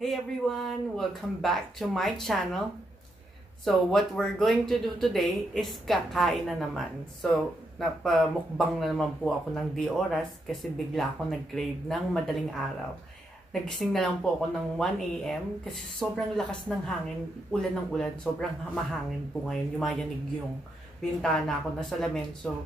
Hey everyone! Welcome back to my channel. So, what we're going to do today is kakain na naman. So, napamukbang na naman po ako ng di oras kasi bigla ako nag-crave ng madaling araw. Nagising na lang po ako ng 1 a.m. kasi sobrang lakas ng hangin, ulan ng ulan, sobrang mahangin po ngayon, yumayanig yung bintana ako na salamin. So,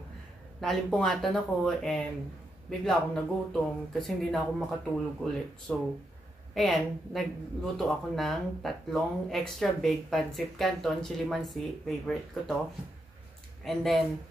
nalimpungatan ako and bigla akong nagutom kasi hindi na ako makatulog ulit. So, ayan, nagluto ako ng tatlong extra big pancit canton, chili mansi, favorite ko to. And then,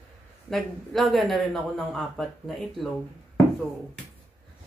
naglaga na rin ako ng apat na itlog. So,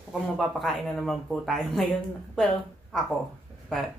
mukhang mapapakain na naman po tayo ngayon. Well, ako. But,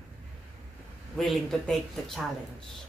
willing to take the challenge.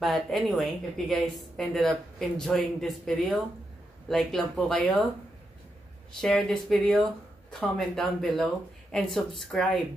But anyway, if you guys ended up enjoying this video, like lang po kayo, share this video, comment down below, and subscribe.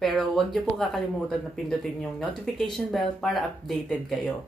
Pero wag niyo po kakalimutan na pindutin yung notification bell para updated kayo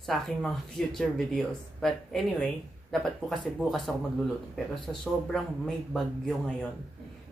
sa aking mga future videos. But anyway, dapat po kasi bukas ako magluluto. Pero sa sobrang may bagyo ngayon,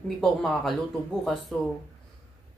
hindi po ako makakaluto bukas. So,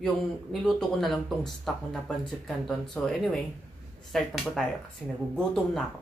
yung niluto ko na lang tong stock na pancit canton. So anyway, start na po tayo kasi nagugutom na ako.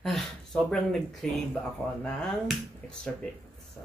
Ah, sobrang nag-crave ako ng extra big. So,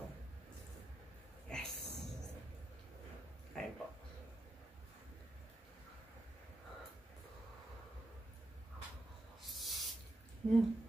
Yeah.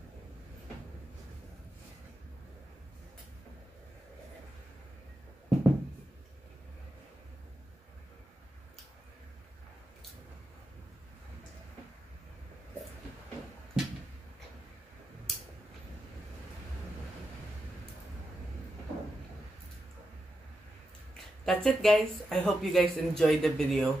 That's it guys. I hope you guys enjoyed the video.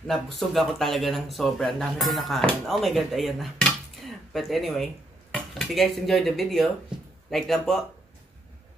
Nabusog ako talaga ng sobra. Ang dami ko nakain. Oh my god, ayan na. But anyway, if you guys enjoyed the video, like lang po,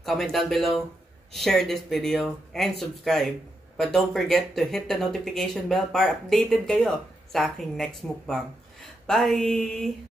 comment down below, share this video, and subscribe. But don't forget to hit the notification bell para updated kayo sa aking next mukbang. Bye!